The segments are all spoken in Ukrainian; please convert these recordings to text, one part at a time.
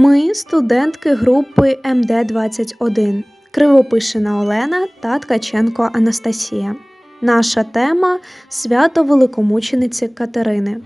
Ми студентки групи МД-21 Кривопишина Олена та Ткаченко Анастасія. Наша тема свято великомучениці Катерини.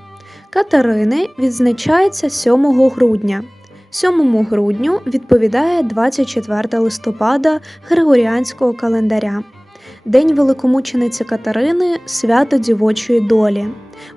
Катерини відзначається 7 грудня. 7 грудню відповідає 24 листопада Григоріанського календаря. День великомучениці Катерини свято дівочої долі.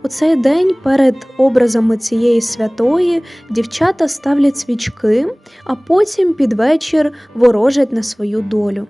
У цей день перед образами цієї святої дівчата ставлять свічки, а потім під вечір ворожать на свою долю.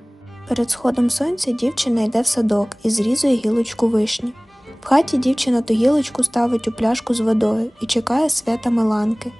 Перед сходом сонця дівчина йде в садок і зрізує гілочку вишні. В хаті дівчина ту гілочку ставить у пляшку з водою і чекає свята Меланки.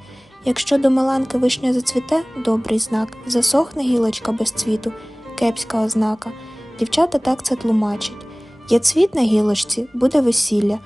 Якщо до Меланки вишня зацвіте добрий знак, засохне гілочка без цвіту кепська ознака. Дівчата так це тлумачать. Є цвіт на гілочці, буде весілля.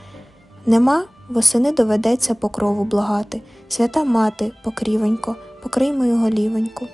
Нема, восени доведеться покрову благати. Свята мати, покрівонько, покрий мою голівоньку.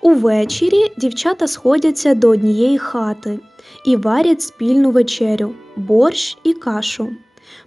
Увечері дівчата сходяться до однієї хати і варять спільну вечерю борщ і кашу.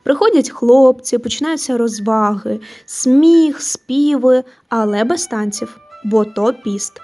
Приходять хлопці, починаються розваги, сміх, співи, але без танців, бо то піст.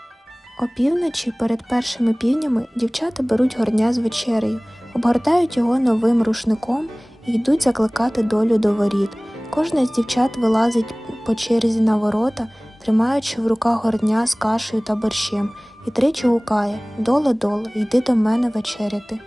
Опівночі перед першими півнями дівчата беруть горня з вечерею, обгортають його новим рушником йдуть закликати долю до воріт. Кожна з дівчат вилазить по черзі на ворота, тримаючи в руках горня з кашею та борщем, і тричі гукає Доле, доле, йди до мене вечеряти.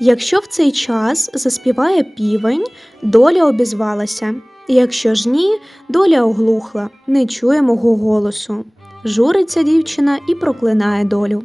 Якщо в цей час заспіває півень, доля обізвалася. Якщо ж ні, доля оглухла, не чує мого голосу. Журиться дівчина і проклинає долю.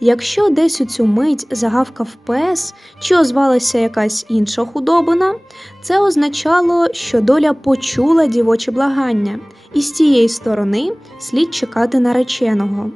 Якщо десь у цю мить загавкав пес чи озвалася якась інша худобина, це означало, що доля почула дівоче благання, і з тієї сторони слід чекати нареченого.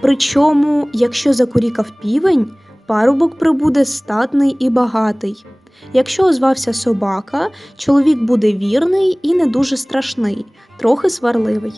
Причому, якщо закурікав півень, парубок прибуде статний і багатий. Якщо озвався собака, чоловік буде вірний і не дуже страшний, трохи сварливий.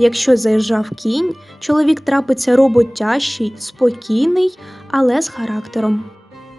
Якщо заїжджав кінь, чоловік трапиться роботящий, спокійний, але з характером.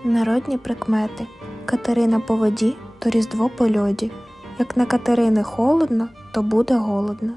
Народні прикмети Катерина по воді, то різдво по льоді. Як на Катерини холодно, то буде голодно.